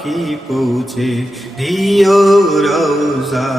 পাখি পৌঁছে, দিও রোজা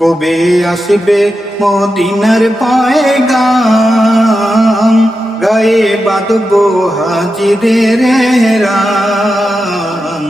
কবে আসবে মদিনার পায়ে গান গায়ে বাঁধব হাজিদের রাম।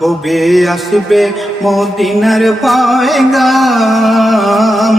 কবে আসবে মদিনার পায়ে গান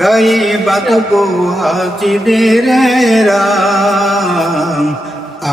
গায়ে বাঁধব হাজিদের রাম।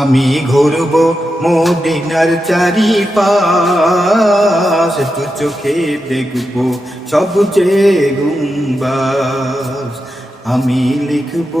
আমি ঘুরব মদিনার চারি পাশ দু চোখে দেখব সবচে গুম্বাস আমি লিখব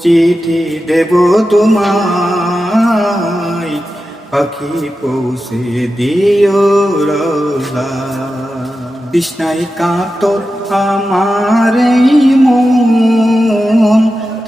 চিঠি দেব তোমায়। পাখি পৌঁছে দিও রোজা। কৃষ্ণাই কাতর আমার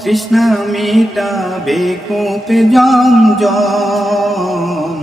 তৃষ্ণা মিটাবে কোপে জম জম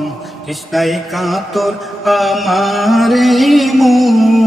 কৃষ্ণ কাতর আমার মন।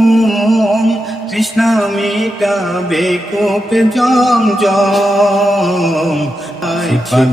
তৃষ্ণা মিটাবে কূপে জম জম।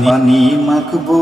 পানি মাখবো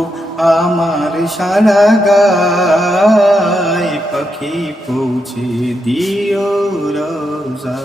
আমার সারা গায়। পাখি পৌঁছে দিও রোজা।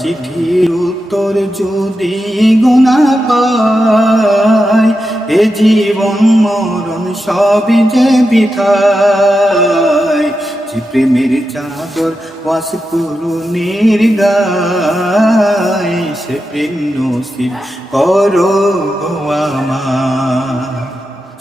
চিঠির উত্তর যদি গুণা পায় এ জীবন মরণ সবই যে বিথায় যে প্রেমের চাদর, ওয়াস করুণের গায়। সে প্রেম নসিব করো আমার।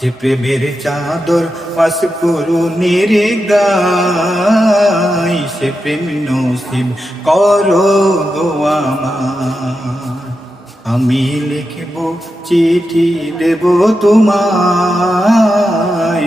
যে প্রেমের চাদর পাশ করুণের গায়। সে প্রেম নসিব করো আমার। আমি লিখব, চিঠি দেব তোমায়।